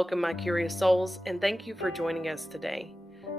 Welcome, my curious souls, and thank you for joining us today.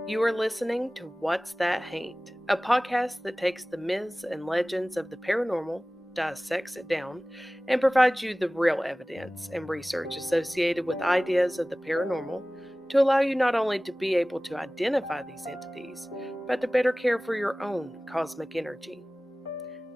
You are listening to What's That Haint, a podcast that takes the myths and legends of the paranormal, dissects it down, and provides you the real evidence and research associated with ideas of the paranormal to allow you not only to be able to identify these entities, but to better care for your own cosmic energy.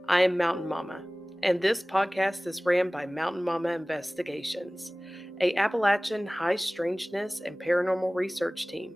I am Mountain Mama, and this podcast is ran by Mountain Mama Investigations a Appalachian high strangeness and paranormal research team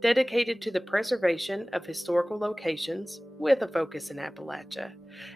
dedicated to the preservation of historical locations with a focus in Appalachia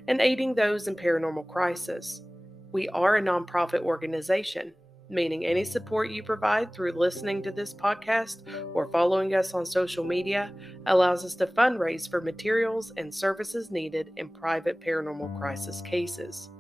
and aiding those in paranormal crisis. We are a nonprofit organization, meaning any support you provide through listening to this podcast or following us on social media allows us to fundraise for materials and services needed in private paranormal crisis cases.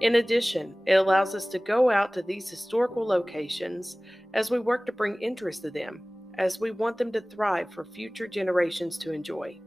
In addition, it allows us to go out to these historical locations as we work to bring interest to them, as we want them to thrive for future generations to enjoy.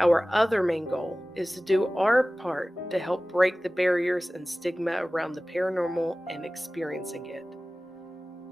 Our other main goal is to do our part to help break the barriers and stigma around the paranormal and experiencing it.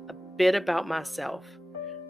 A bit about myself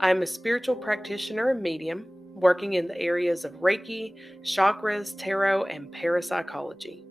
I am a spiritual practitioner and medium working in the areas of Reiki, chakras, tarot, and parapsychology.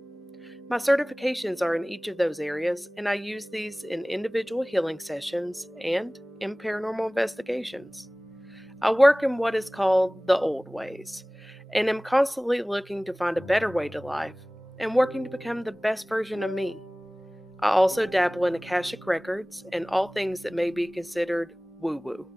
My certifications are in each of those areas, and I use these in individual healing sessions and in paranormal investigations. I work in what is called the old ways, and am constantly looking to find a better way to life and working to become the best version of me. I also dabble in Akashic Records and all things that may be considered woo woo.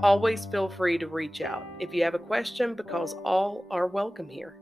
Always feel free to reach out if you have a question because all are welcome here.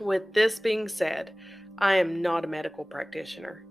With this being said, I am not a medical practitioner.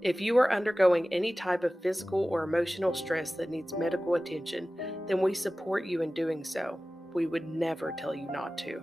If you are undergoing any type of physical or emotional stress that needs medical attention, then we support you in doing so. We would never tell you not to.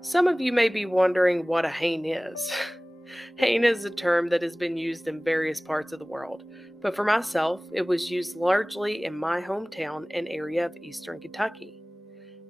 Some of you may be wondering what a haint is. haint is a term that has been used in various parts of the world, but for myself, it was used largely in my hometown and area of eastern Kentucky.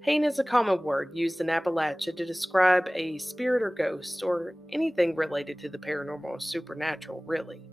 Haint is a common word used in Appalachia to describe a spirit or ghost or anything related to the paranormal or supernatural, really.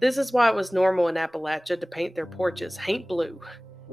This is why it was normal in Appalachia to paint their porches haint blue,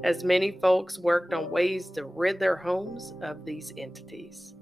as many folks worked on ways to rid their homes of these entities.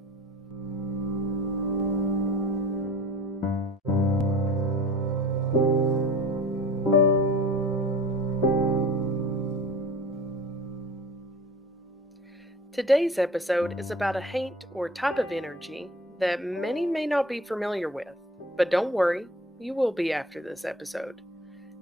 Today's episode is about a haint or type of energy that many may not be familiar with, but don't worry, you will be after this episode.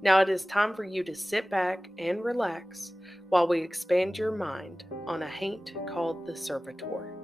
Now it is time for you to sit back and relax while we expand your mind on a haint called the servitor.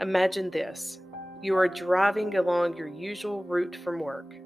Imagine this you are driving along your usual route from work.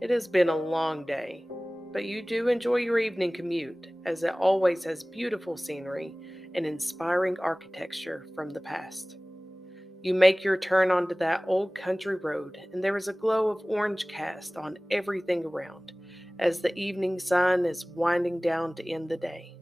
It has been a long day, but you do enjoy your evening commute as it always has beautiful scenery and inspiring architecture from the past. You make your turn onto that old country road, and there is a glow of orange cast on everything around as the evening sun is winding down to end the day.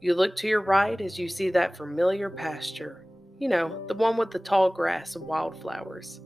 You look to your right as you see that familiar pasture, you know, the one with the tall grass and wildflowers,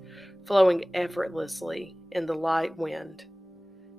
flowing effortlessly in the light wind.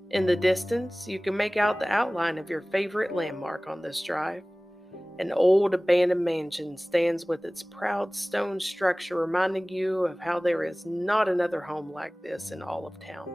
In the distance, you can make out the outline of your favorite landmark on this drive an old abandoned mansion stands with its proud stone structure reminding you of how there is not another home like this in all of town.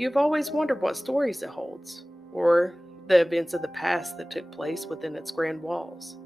You've always wondered what stories it holds, or the events of the past that took place within its grand walls.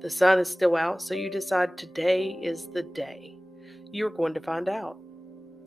The sun is still out, so you decide today is the day. You're going to find out.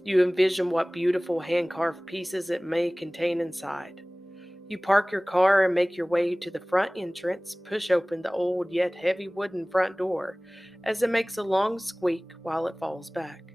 You envision what beautiful hand carved pieces it may contain inside. You park your car and make your way to the front entrance, push open the old yet heavy wooden front door as it makes a long squeak while it falls back.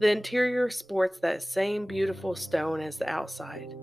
The interior sports that same beautiful stone as the outside,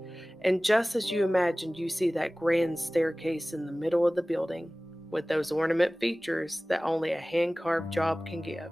and just as you imagined, you see that grand staircase in the middle of the building with those ornament features that only a hand carved job can give.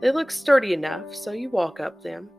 They look sturdy enough, so you walk up them.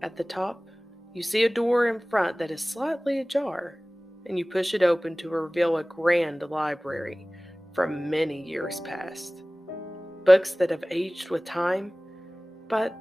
At the top, you see a door in front that is slightly ajar, and you push it open to reveal a grand library from many years past. Books that have aged with time, but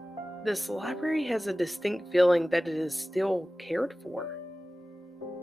this library has a distinct feeling that it is still cared for.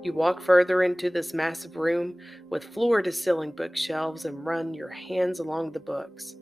You walk further into this massive room with floor to ceiling bookshelves and run your hands along the books.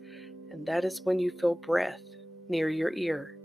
And that is when you feel breath near your ear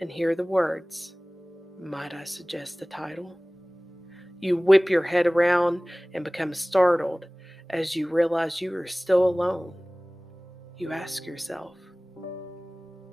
and hear the words, Might I suggest the title? You whip your head around and become startled as you realize you are still alone. You ask yourself,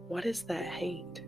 What is that haint?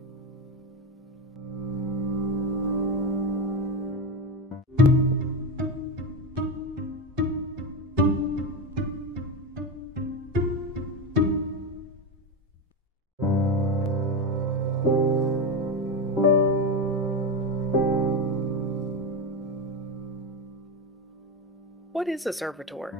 What is a servitor?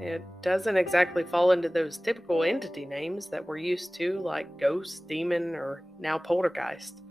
It doesn't exactly fall into those typical entity names that we're used to, like ghost, demon, or now poltergeist.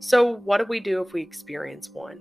So, what do we do if we experience one?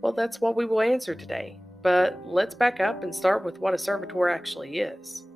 Well, that's what we will answer today. But let's back up and start with what a servitor actually is.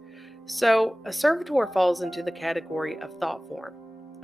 So, a servitor falls into the category of thought form.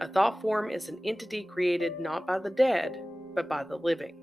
A thought form is an entity created not by the dead, but by the living.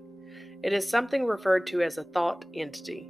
It is something referred to as a thought entity.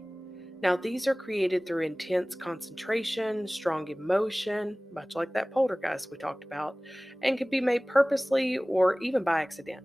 Now, these are created through intense concentration, strong emotion, much like that poltergeist we talked about, and can be made purposely or even by accident.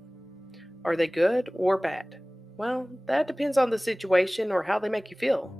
Are they good or bad? Well, that depends on the situation or how they make you feel.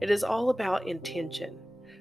It is all about intention.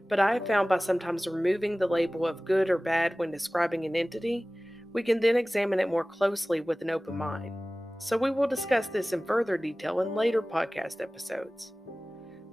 But I have found by sometimes removing the label of good or bad when describing an entity, we can then examine it more closely with an open mind. So we will discuss this in further detail in later podcast episodes.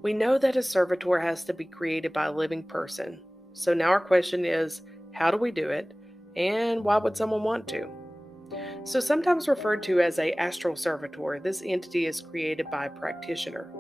We know that a servitor has to be created by a living person. So now our question is how do we do it and why would someone want to? So sometimes referred to as a astral servitor, this entity is created by a practitioner.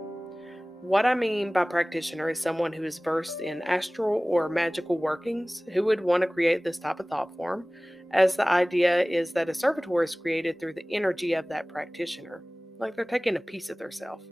What I mean by practitioner is someone who is versed in astral or magical workings who would want to create this type of thought form, as the idea is that a servitor is created through the energy of that practitioner, like they're taking a piece of their self.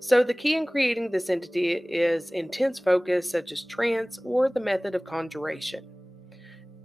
So, the key in creating this entity is intense focus, such as trance or the method of conjuration.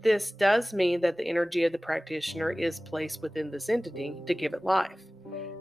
This does mean that the energy of the practitioner is placed within this entity to give it life,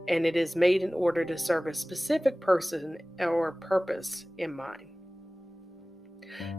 and it is made in order to serve a specific person or purpose in mind.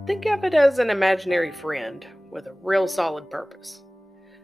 Think of it as an imaginary friend with a real solid purpose.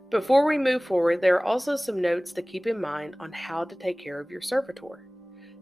Before we move forward, there are also some notes to keep in mind on how to take care of your servitor.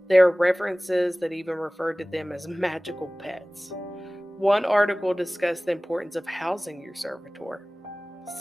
There are references that even refer to them as magical pets. One article discussed the importance of housing your servitor.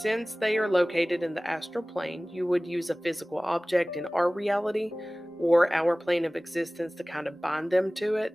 Since they are located in the astral plane, you would use a physical object in our reality or our plane of existence to kind of bind them to it.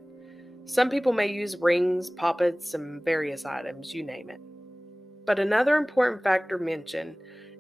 Some people may use rings, poppets, and various items, you name it. But another important factor mentioned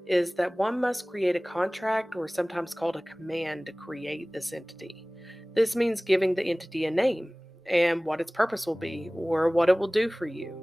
is that one must create a contract or sometimes called a command to create this entity. This means giving the entity a name and what its purpose will be or what it will do for you.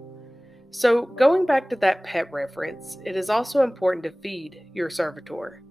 So, going back to that pet reference, it is also important to feed your servitor.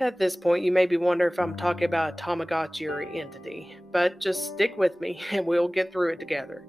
At this point, you may be wondering if I'm talking about a Tamagotchi or entity, but just stick with me and we'll get through it together.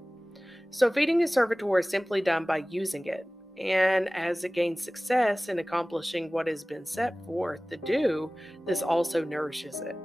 So, feeding a servitor is simply done by using it, and as it gains success in accomplishing what has been set forth to do, this also nourishes it.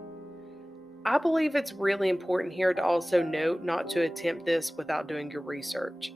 I believe it's really important here to also note not to attempt this without doing your research.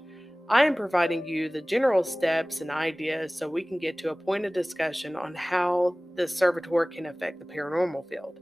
I am providing you the general steps and ideas so we can get to a point of discussion on how the servitor can affect the paranormal field.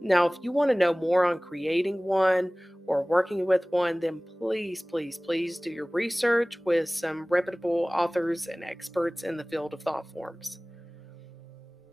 Now, if you want to know more on creating one or working with one, then please, please, please do your research with some reputable authors and experts in the field of thought forms.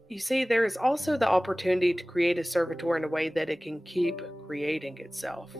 You see, there is also the opportunity to create a servitor in a way that it can keep creating itself,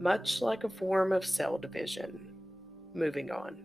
much like a form of cell division. Moving on.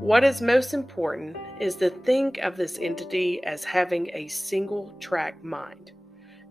What is most important is to think of this entity as having a single track mind.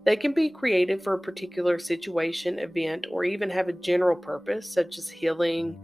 They can be created for a particular situation, event, or even have a general purpose, such as healing,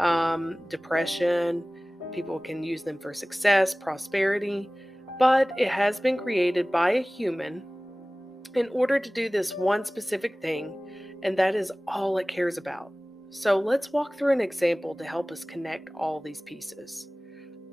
um, depression. People can use them for success, prosperity, but it has been created by a human in order to do this one specific thing, and that is all it cares about. So let's walk through an example to help us connect all these pieces.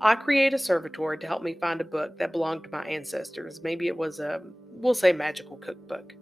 I create a servitor to help me find a book that belonged to my ancestors. Maybe it was a, we'll say, magical cookbook.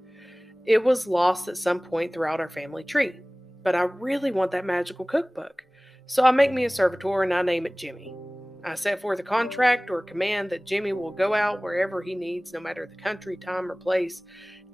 It was lost at some point throughout our family tree, but I really want that magical cookbook. So I make me a servitor and I name it Jimmy. I set forth a contract or command that Jimmy will go out wherever he needs, no matter the country, time, or place,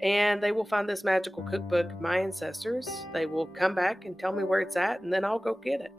and they will find this magical cookbook my ancestors. They will come back and tell me where it's at, and then I'll go get it.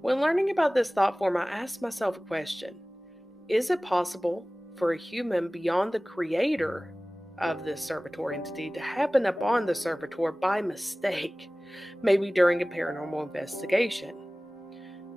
When learning about this thought form, I asked myself a question Is it possible for a human beyond the creator of this servitor entity to happen upon the servitor by mistake, maybe during a paranormal investigation?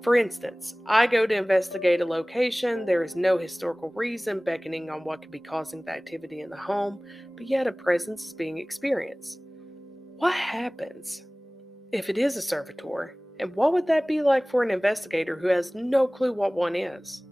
For instance, I go to investigate a location, there is no historical reason beckoning on what could be causing the activity in the home, but yet a presence is being experienced. What happens if it is a servitor? And what would that be like for an investigator who has no clue what one is?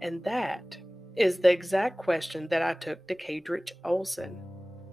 And that is the exact question that I took to Kadrich Olson.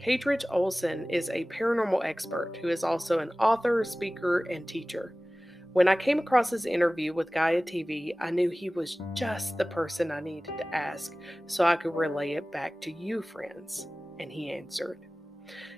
Kadrich Olson is a paranormal expert who is also an author, speaker, and teacher. When I came across his interview with Gaia TV, I knew he was just the person I needed to ask so I could relay it back to you, friends. And he answered.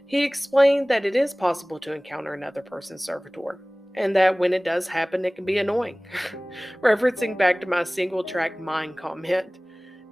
He explained that it is possible to encounter another person's servitor, and that when it does happen, it can be annoying. Referencing back to my single track mind comment,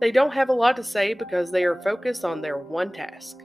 they don't have a lot to say because they are focused on their one task.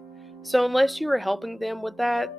So, unless you are helping them with that,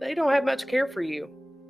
they don't have much care for you.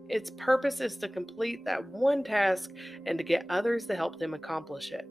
Its purpose is to complete that one task and to get others to help them accomplish it.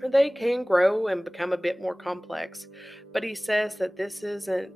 They can grow and become a bit more complex, but he says that this isn't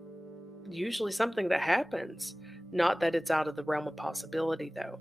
usually something that happens, not that it's out of the realm of possibility, though.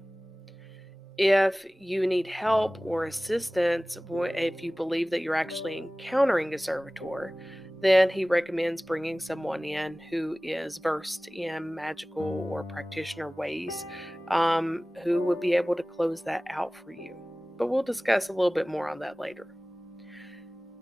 If you need help or assistance, if you believe that you're actually encountering a servitor, then he recommends bringing someone in who is versed in magical or practitioner ways um, who would be able to close that out for you. But we'll discuss a little bit more on that later.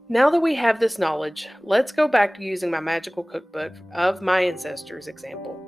Now that we have this knowledge, let's go back to using my magical cookbook of my ancestors example.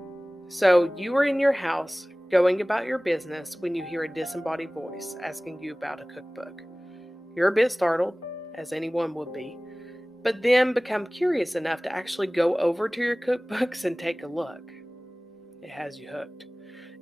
So, you are in your house going about your business when you hear a disembodied voice asking you about a cookbook. You're a bit startled, as anyone would be but then become curious enough to actually go over to your cookbooks and take a look. It has you hooked.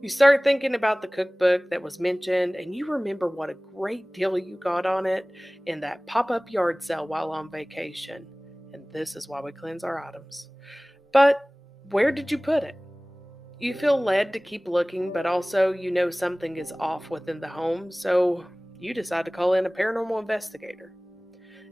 You start thinking about the cookbook that was mentioned, and you remember what a great deal you got on it in that pop up yard sale while on vacation. And this is why we cleanse our items. But where did you put it? You feel led to keep looking, but also you know something is off within the home, so you decide to call in a paranormal investigator.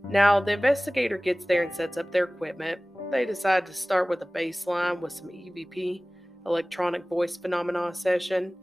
Now, the investigator gets there and sets up their equipment. They decide to start with a baseline with some EVP, electronic voice phenomena session,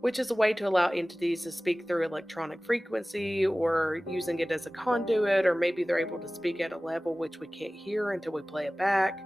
which is a way to allow entities to speak through electronic frequency or using it as a conduit, or maybe they're able to speak at a level which we can't hear until we play it back.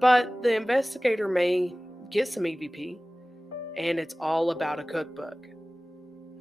But the investigator may get some EVP, and it's all about a cookbook.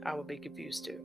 I would be confused too.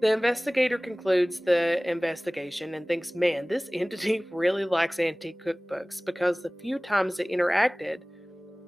The investigator concludes the investigation and thinks, man, this entity really likes antique cookbooks because the few times it interacted,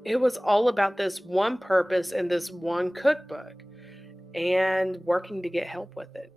it was all about this one purpose and this one cookbook and working to get help with it.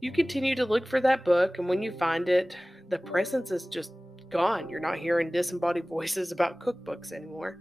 You continue to look for that book, and when you find it, the presence is just gone. You're not hearing disembodied voices about cookbooks anymore.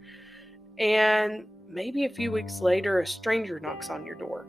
And maybe a few weeks later, a stranger knocks on your door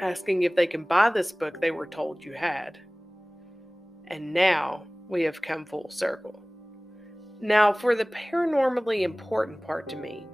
asking if they can buy this book they were told you had. And now we have come full circle. Now, for the paranormally important part to me,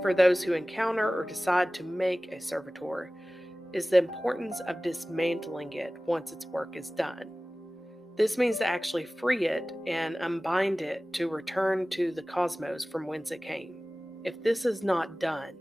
for those who encounter or decide to make a servitor, is the importance of dismantling it once its work is done. This means to actually free it and unbind it to return to the cosmos from whence it came. If this is not done,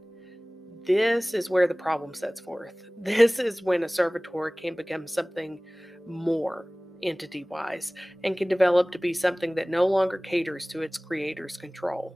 this is where the problem sets forth. This is when a servitor can become something more entity wise and can develop to be something that no longer caters to its creator's control.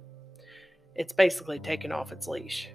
It's basically taken off its leash.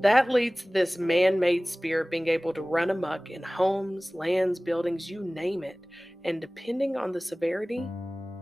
That leads to this man made spirit being able to run amuck in homes, lands, buildings, you name it. And depending on the severity,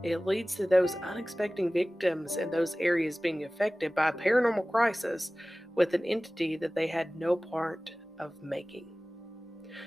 it leads to those unexpected victims in those areas being affected by a paranormal crisis with an entity that they had no part of making.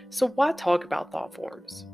So, why talk about thought forms?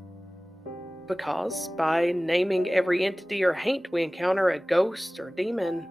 Because by naming every entity or haint we encounter a ghost or demon,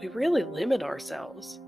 we really limit ourselves.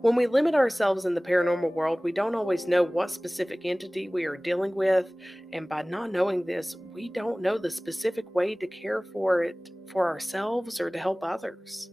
When we limit ourselves in the paranormal world, we don't always know what specific entity we are dealing with, and by not knowing this, we don't know the specific way to care for it for ourselves or to help others.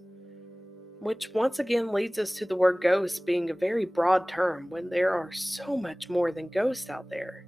Which once again leads us to the word ghost being a very broad term when there are so much more than ghosts out there.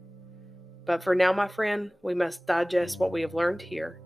But for now, my friend, we must digest what we have learned here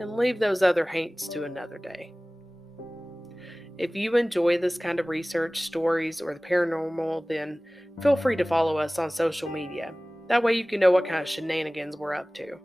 and leave those other haints to another day. If you enjoy this kind of research, stories, or the paranormal, then feel free to follow us on social media. That way you can know what kind of shenanigans we're up to.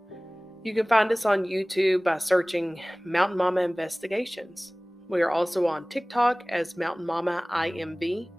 You can find us on YouTube by searching Mountain Mama Investigations. We are also on TikTok as Mountain Mama IMV,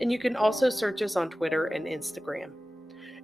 and you can also search us on Twitter and Instagram.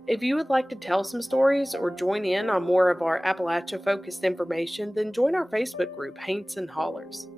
If you would like to tell some stories or join in on more of our Appalachia focused information, then join our Facebook group, Haints and Hollers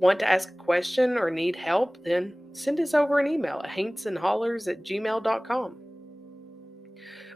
want to ask a question or need help, then send us over an email at haintsandhollers at gmail.com.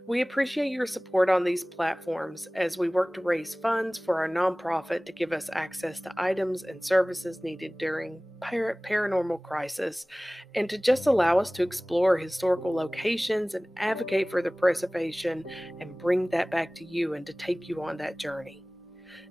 We appreciate your support on these platforms as we work to raise funds for our nonprofit to give us access to items and services needed during par- paranormal crisis and to just allow us to explore historical locations and advocate for the preservation and bring that back to you and to take you on that journey.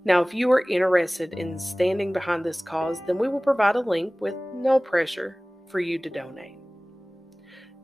Now, if you are interested in standing behind this cause, then we will provide a link with no pressure for you to donate.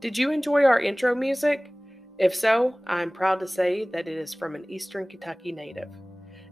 Did you enjoy our intro music? If so, I'm proud to say that it is from an Eastern Kentucky native.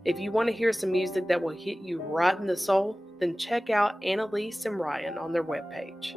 If you want to hear some music that will hit you right in the soul, then check out Annalise and Ryan on their webpage.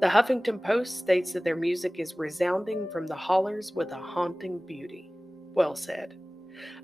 The Huffington Post states that their music is resounding from the hollers with a haunting beauty. Well said.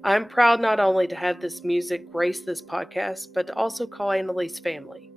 I'm proud not only to have this music grace this podcast, but to also call Annalise family.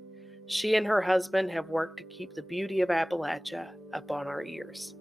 She and her husband have worked to keep the beauty of Appalachia up on our ears.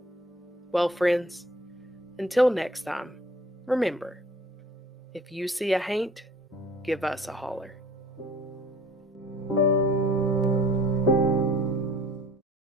Well, friends, until next time, remember if you see a haint, give us a holler.